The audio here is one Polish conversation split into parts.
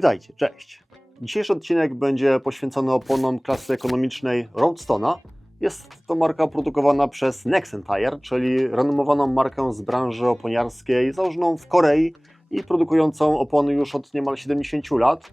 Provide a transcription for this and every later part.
Witajcie, cześć. Dzisiejszy odcinek będzie poświęcony oponom klasy ekonomicznej Roadstona. Jest to marka produkowana przez Nexen Tire, czyli renomowaną markę z branży oponiarskiej, założoną w Korei i produkującą opony już od niemal 70 lat.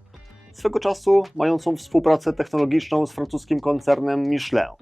Swego czasu mającą współpracę technologiczną z francuskim koncernem Michelin.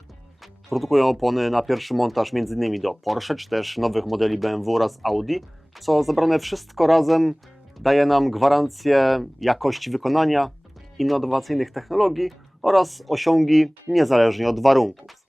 Produkują opony na pierwszy montaż m.in. do Porsche, czy też nowych modeli BMW oraz Audi, co zebrane wszystko razem daje nam gwarancję jakości wykonania, innowacyjnych technologii oraz osiągi niezależnie od warunków.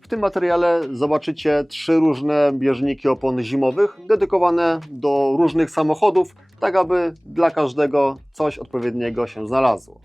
W tym materiale zobaczycie trzy różne bieżniki opon zimowych dedykowane do różnych samochodów, tak aby dla każdego coś odpowiedniego się znalazło.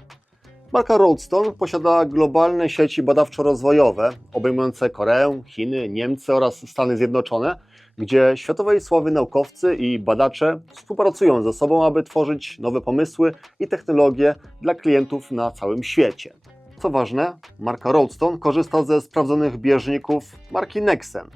Marka Roadstone posiada globalne sieci badawczo-rozwojowe obejmujące Koreę, Chiny, Niemcy oraz Stany Zjednoczone, gdzie światowej sławy naukowcy i badacze współpracują ze sobą, aby tworzyć nowe pomysły i technologie dla klientów na całym świecie. Co ważne, marka Roadstone korzysta ze sprawdzonych bieżników marki Nexen,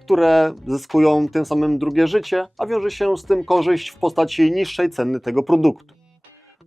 które zyskują tym samym drugie życie, a wiąże się z tym korzyść w postaci niższej ceny tego produktu.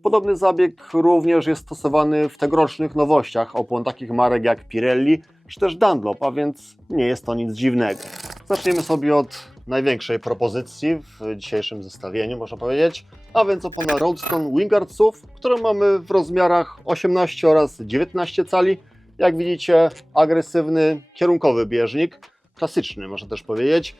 Podobny zabieg również jest stosowany w tegorocznych nowościach opon takich marek jak Pirelli czy też Dunlop, a więc nie jest to nic dziwnego. Zaczniemy sobie od największej propozycji w dzisiejszym zestawieniu, można powiedzieć, a więc opona Roadstone Wingard SUV, którą mamy w rozmiarach 18 oraz 19 cali. Jak widzicie, agresywny, kierunkowy bieżnik, klasyczny można też powiedzieć,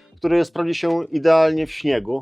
który sprawdzi się idealnie w śniegu.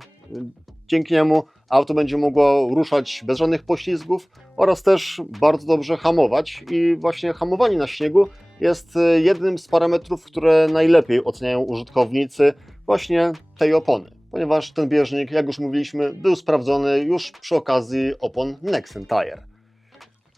Dzięki niemu auto będzie mogło ruszać bez żadnych poślizgów oraz też bardzo dobrze hamować i właśnie hamowanie na śniegu jest y, jednym z parametrów, które najlepiej oceniają użytkownicy właśnie tej opony, ponieważ ten bieżnik, jak już mówiliśmy, był sprawdzony już przy okazji opon Nexen Tire.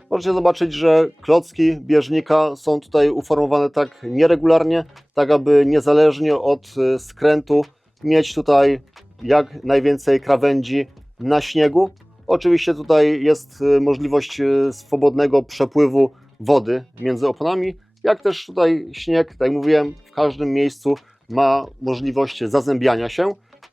Możecie zobaczyć, że klocki bieżnika są tutaj uformowane tak nieregularnie, tak aby niezależnie od y, skrętu mieć tutaj jak najwięcej krawędzi na śniegu. Oczywiście tutaj jest y, możliwość swobodnego przepływu wody między oponami, jak też tutaj śnieg, tak jak mówiłem, w każdym miejscu ma możliwość zazębiania się.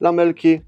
Lamelki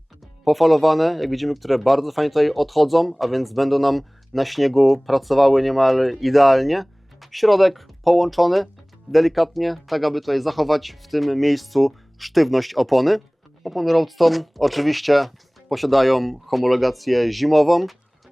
pofalowane, jak widzimy, które bardzo fajnie tutaj odchodzą, a więc będą nam na śniegu pracowały niemal idealnie. Środek połączony delikatnie, tak aby tutaj zachować w tym miejscu sztywność opony. Opony Roadstone oczywiście posiadają homologację zimową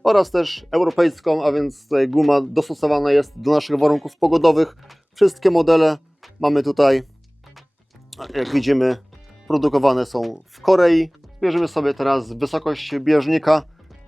oraz też europejską, a więc guma dostosowana jest do naszych warunków pogodowych. Wszystkie modele mamy tutaj, jak widzimy, produkowane są w Korei. Mierzymy sobie teraz wysokość bieżnika,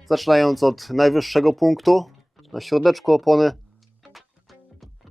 zaczynając od najwyższego punktu na środeczku opony.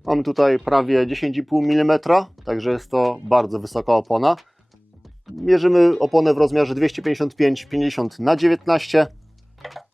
Mamy tutaj prawie 10,5 mm, także jest to bardzo wysoka opona. Mierzymy oponę w rozmiarze 255-50 na 19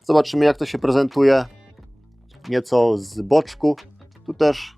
Zobaczymy, jak to się prezentuje nieco z boczku. Tu też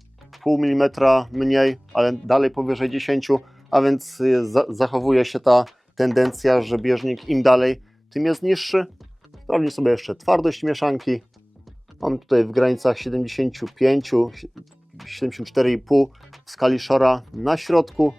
pół milimetra mniej, ale dalej powyżej 10, a więc za zachowuje się ta tendencja, że bieżnik im dalej, tym jest niższy. Sprawdźmy sobie jeszcze twardość mieszanki. Mam tutaj w granicach 75, 74,5 w skali Shora na środku.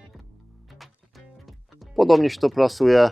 Podobnie się to plasuje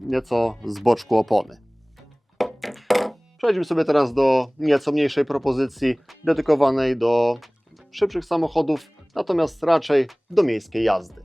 nieco z boczku opony. Przejdźmy sobie teraz do nieco mniejszej propozycji dedykowanej do szybszych samochodów, natomiast raczej do miejskiej jazdy.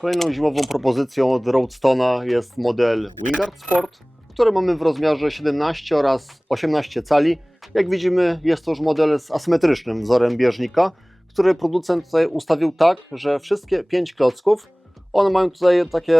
Kolejną zimową propozycją od Roadstona jest model Wingard Sport, który mamy w rozmiarze 17 oraz 18 cali. Jak widzimy, jest to już model z asymetrycznym wzorem bieżnika, który producent tutaj ustawił tak, że wszystkie 5 klocków one mają tutaj takie,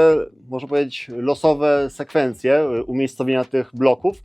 można powiedzieć, losowe sekwencje umiejscowienia tych bloków,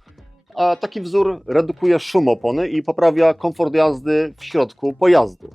a taki wzór redukuje szum opony i poprawia komfort jazdy w środku pojazdu.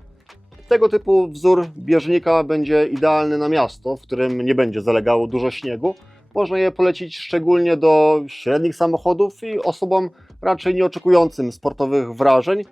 Tego typu wzór bieżnika będzie idealny na miasto, w którym nie będzie zalegało dużo śniegu. Można je polecić szczególnie do średnich samochodów i osobom raczej nie oczekującym sportowych wrażeń,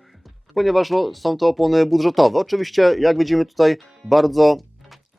ponieważ no, są to opony budżetowe. Oczywiście, jak widzimy tutaj, bardzo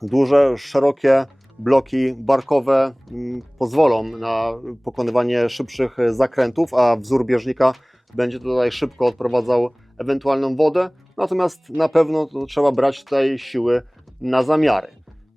duże, szerokie bloki barkowe mm, pozwolą na pokonywanie szybszych zakrętów, a wzór bieżnika będzie tutaj szybko odprowadzał ewentualną wodę, natomiast na pewno trzeba brać tutaj siły na zamiary.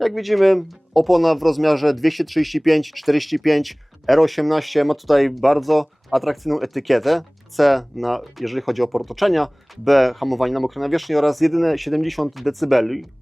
Jak widzimy, opona w rozmiarze 235-45 R18 ma tutaj bardzo atrakcyjną etykietę. C, na, jeżeli chodzi o port otoczenia, B, hamowanie na mokrej nawierzchni oraz jedyne 70 dB,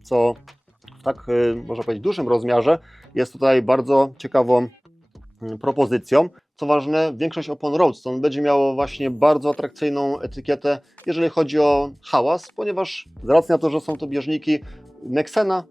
co tak, y, można powiedzieć, dużym rozmiarze jest tutaj bardzo ciekawą y, propozycją. Co ważne, większość opon Roadstone będzie miało właśnie bardzo atrakcyjną etykietę, jeżeli chodzi o hałas, ponieważ z racji na to, że są to bieżniki Nexena,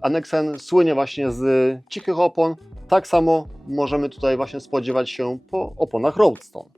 a Nexen słynie właśnie z cichych opon, tak samo możemy tutaj właśnie spodziewać się po oponach Roadstone.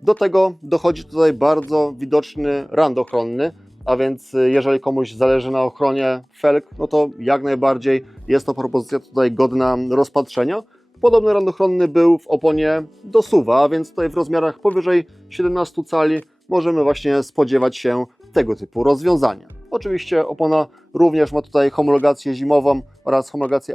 Do tego dochodzi tutaj bardzo widoczny rand ochronny, a więc y, jeżeli komuś zależy na ochronie felg, no to jak najbardziej jest to propozycja tutaj godna rozpatrzenia. Podobny rand ochronny był w oponie do suwa, a więc tutaj w rozmiarach powyżej 17 cali możemy właśnie spodziewać się tego typu rozwiązania. Oczywiście opona również ma tutaj homologację zimową oraz homologację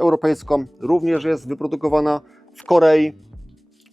europejską, również jest wyprodukowana w Korei.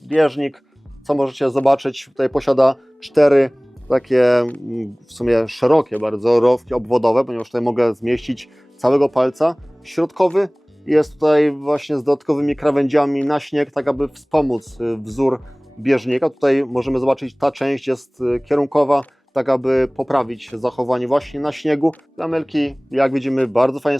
Bieżnik, co możecie zobaczyć, tutaj posiada cztery takie mm, w sumie szerokie bardzo rowki obwodowe, ponieważ tutaj mogę zmieścić całego palca. Środkowy jest tutaj właśnie z dodatkowymi krawędziami na śnieg, tak aby wspomóc y, wzór bieżnika. Tutaj możemy zobaczyć, ta część jest y, kierunkowa, tak aby poprawić zachowanie właśnie na śniegu. Lamelki, jak widzimy, bardzo fajnie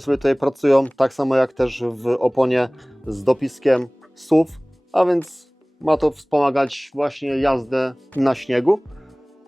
sobie tutaj pracują, tak samo jak też w oponie z dopiskiem SUV, a więc ma to wspomagać właśnie jazdę na śniegu.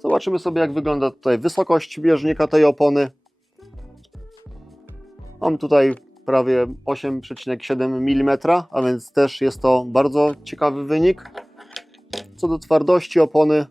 Zobaczymy sobie, jak wygląda tutaj wysokość bieżnika tej opony. Mam tutaj prawie 8,7 mm, a więc też jest to bardzo ciekawy wynik. Co do twardości opony,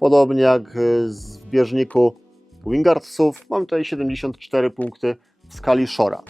podobnie jak w bieżniku Wingard SUV, mam tutaj 74 punkty w skali Shora.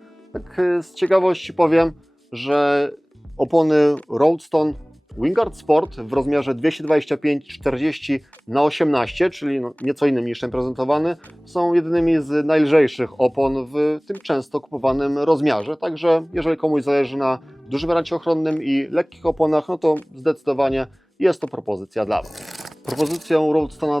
Tak y, z ciekawości powiem, że opony Roadstone Wingard Sport w rozmiarze 225-40 na 18, czyli no nieco innym niż ten prezentowany, są jedynymi z najlżejszych opon w tym często kupowanym rozmiarze. Także jeżeli komuś zależy na dużym rancie ochronnym i lekkich oponach, no to zdecydowanie jest to propozycja dla Was. Propozycją Roadstona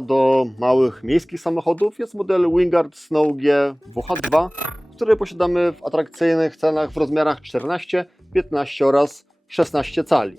do małych miejskich samochodów jest model Wingard Snow G WH2, który posiadamy w atrakcyjnych cenach w rozmiarach 14, 15 oraz 16 cali.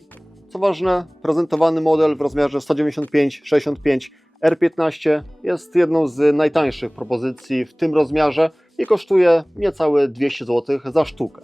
Co ważne, prezentowany model w rozmiarze 195-65 R15 jest jedną z najtańszych propozycji w tym rozmiarze i kosztuje niecałe 200 zł za sztukę.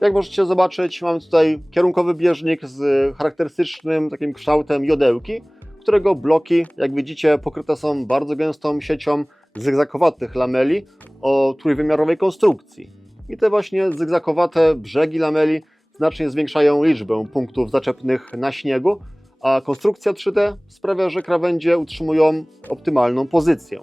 Jak możecie zobaczyć, mamy tutaj kierunkowy bieżnik z charakterystycznym takim kształtem jodełki, którego bloki, jak widzicie, pokryte są bardzo gęstą siecią zygzakowatych lameli o trójwymiarowej konstrukcji. I te właśnie zygzakowate brzegi lameli znacznie zwiększają liczbę punktów zaczepnych na śniegu, a konstrukcja 3D sprawia, że krawędzie utrzymują optymalną pozycję,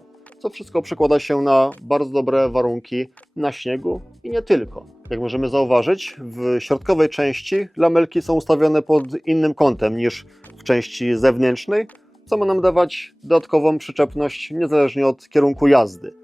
co wszystko przekłada się na bardzo dobre warunki na śniegu i nie tylko. Jak możemy zauważyć, w środkowej części lamelki są ustawione pod innym kątem niż w części zewnętrznej, co ma nam dawać dodatkową przyczepność niezależnie od kierunku jazdy.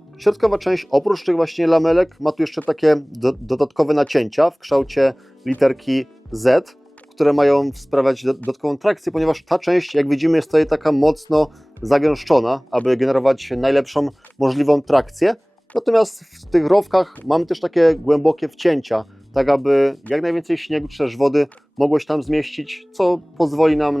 Środkowa część oprócz tych właśnie lamelek ma tu jeszcze takie do, dodatkowe nacięcia w kształcie literki Z, które mają sprawiać do, dodatkową trakcję, ponieważ ta część, jak widzimy, jest tutaj taka mocno zagęszczona, aby generować najlepszą możliwą trakcję. Natomiast w tych rowkach mamy też takie głębokie wcięcia, tak aby jak najwięcej śniegu czy też wody mogło się tam zmieścić, co pozwoli nam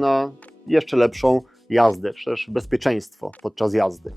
na jeszcze lepszą jazdę, czy też bezpieczeństwo podczas jazdy.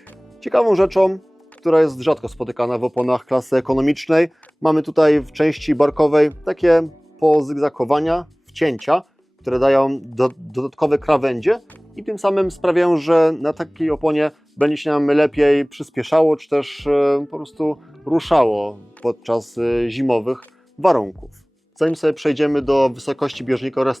Ciekawą rzeczą, która jest rzadko spotykana w oponach klasy ekonomicznej, mamy tutaj w części barkowej takie pozygzakowania, wcięcia, które dają do, dodatkowe krawędzie i tym samym sprawiają, że na takiej oponie będzie się nam lepiej przyspieszało, czy też e, po prostu ruszało podczas e, zimowych warunków. Zanim sobie przejdziemy do wysokości bieżnika oraz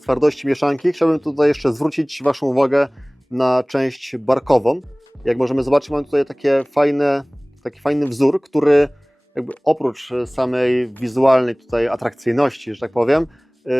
twardości mieszanki, chciałbym tutaj jeszcze zwrócić Waszą uwagę na część barkową. Jak możemy zobaczyć, mamy tutaj takie fajne, taki fajny wzór, który jakby oprócz samej wizualnej tutaj atrakcyjności, że tak powiem,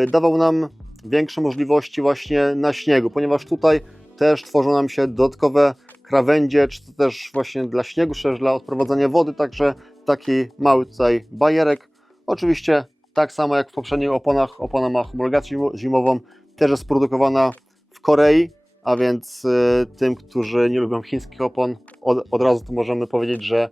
y, dawał nam większe możliwości właśnie na śniegu, ponieważ tutaj też tworzą nam się dodatkowe krawędzie, czy to też właśnie dla śniegu, czy też dla odprowadzania wody, także taki mały tutaj bajerek. Oczywiście tak samo jak w poprzednich oponach, opona ma homologację zimową, też jest produkowana w Korei, a więc y, tym, którzy nie lubią chińskich opon, od, od razu możemy powiedzieć, że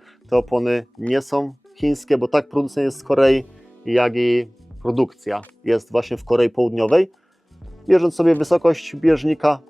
te opony nie są chińskie, bo tak producent jest z Korei, jak i produkcja jest właśnie w Korei Południowej. Mierząc sobie wysokość bieżnika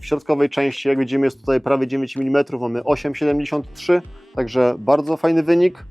w środkowej części, jak widzimy, jest tutaj prawie 9 mm, mamy 8,73, także bardzo fajny wynik.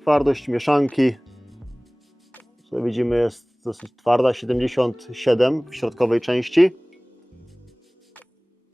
Twardość mieszanki, tutaj widzimy, jest dosyć twarda, 77 w środkowej części.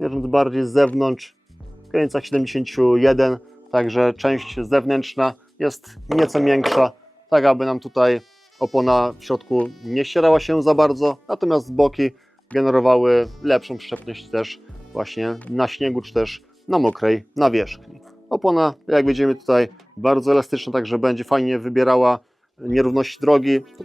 Mierząc bardziej z zewnątrz, w granicach 71, także część zewnętrzna jest nieco miększa, tak aby nam tutaj opona w środku nie ścierała się za bardzo, natomiast boki generowały lepszą przyczepność też właśnie na śniegu, czy też na mokrej nawierzchni. Opona, jak widzimy tutaj, bardzo elastyczna, także będzie fajnie wybierała nierówności drogi. To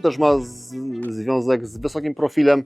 też ma z, związek z wysokim profilem.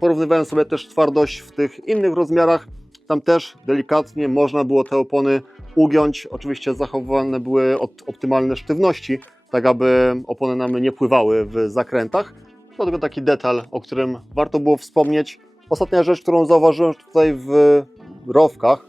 Porównywałem sobie też twardość w tych innych rozmiarach. Tam też delikatnie można było te opony ugiąć. Oczywiście zachowane były op- optymalne sztywności, tak aby opony nam nie pływały w zakrętach. To tylko taki detal, o którym warto było wspomnieć. Ostatnia rzecz, którą zauważyłem tutaj w rowkach,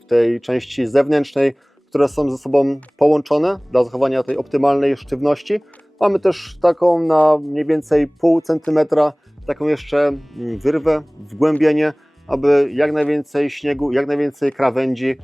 w tej części zewnętrznej, które są ze sobą połączone dla zachowania tej optymalnej sztywności. Mamy też taką na mniej więcej pół centymetra, taką jeszcze mm, wyrwę, wgłębienie, aby jak najwięcej śniegu, jak najwięcej krawędzi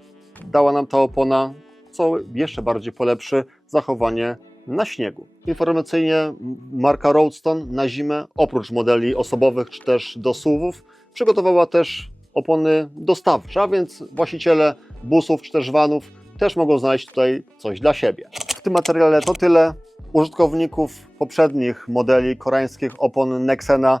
dała nam ta opona, co jeszcze bardziej polepszy zachowanie na śniegu. Informacyjnie marka Roadstone na zimę, oprócz modeli osobowych czy też do SUV-ów, przygotowała też opony dostawcze, a więc właściciele busów czy też vanów też mogą znaleźć tutaj coś dla siebie. W tym materiale to tyle. Użytkowników poprzednich modeli koreańskich opon Nexena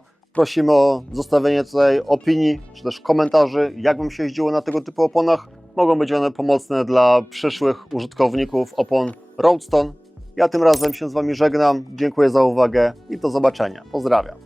prosimy o zostawienie tutaj opinii czy też komentarzy, jak Wam się jeździło na tego typu oponach. Mogą być one pomocne dla przyszłych użytkowników opon Roadstone. Ja tym razem się z Wami żegnam. Dziękuję za uwagę i do zobaczenia. Pozdrawiam.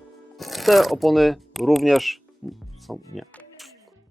Te opony również są. Nie.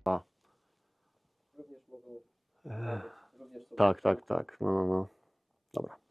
A. Również mogą. Tak, tak, tak. No, no, no. Dobra.